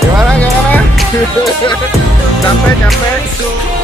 Gimana gimana? Sampai sampai.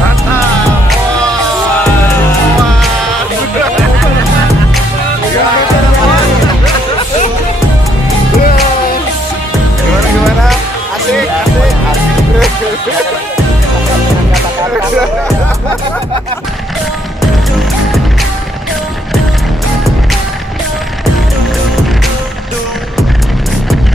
Mantap.